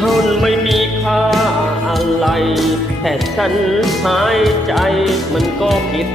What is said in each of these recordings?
คนไม่มีค่าอะไรแค่ฉันหายใจมันก็ผิด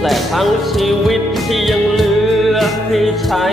และทั้งชีวิตที่ยังเหลือให้ใช้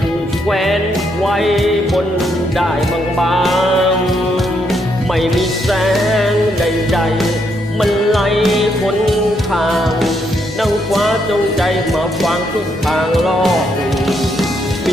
ถูกแขวนไว้บนได้บางๆ ไม่มีแสงใดๆ มันไหลหนทางดังฟ้าจงใจมาฟังทุกทางลอด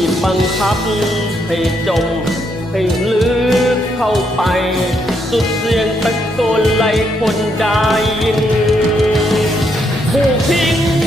บีบบังคับ ให้จม ให้ลึกเข้าไป สุดเสียงตะโกนไล่คนได้ยิน ผู้ทิ้ง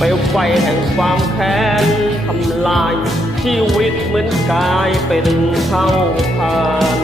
เปลวไฟแห่งความแค้นทำลายชีวิตเหมือนกายเป็นเท่าทาน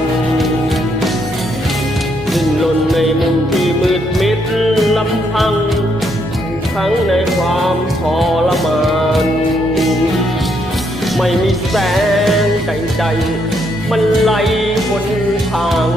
สิ้นลนในมุมที่มืดมิดลำพังทั้งในความทรมาน ไม่มีแสงใดๆมันไหลบนทาง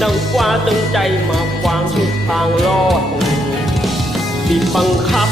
ดังฟ้าตึงใจมาขวางทุกทางรอดบีบบังคับ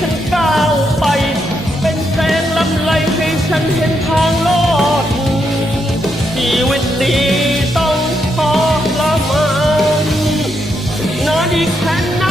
ฉันก้าวไป เป็นแสงลำไหลให้ฉันเห็นทางลอดชีวิตนี้ต้องทรมานนานอีกแค่ไหน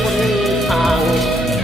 คนทาง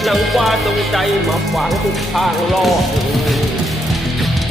นางว่าจงใจมาขวางทุกทางรอด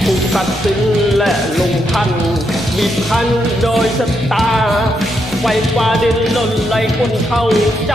ถูกตัดสินและลงทันบีบคั้นโดยชะตาไฟกว่าดินล่นไหลคนเข้าใจ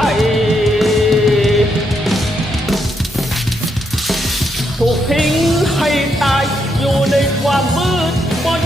ถูกทิ้งให้ตายอยู่ในความมืดมน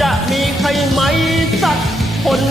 จะมีใครไหมสักคน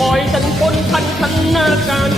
ปล่อยฉันคนพันธนาการ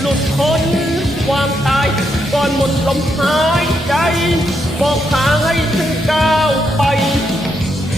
หลุดพ้นความตาย ก่อนหมดลมหายใจ บอกทางให้ฉันก้าวไป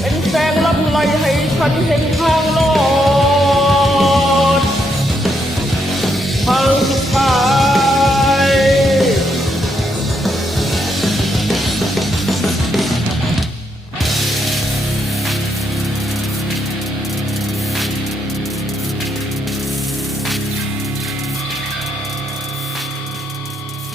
เป็นแสงลำไลให้ฉันเห็นทางล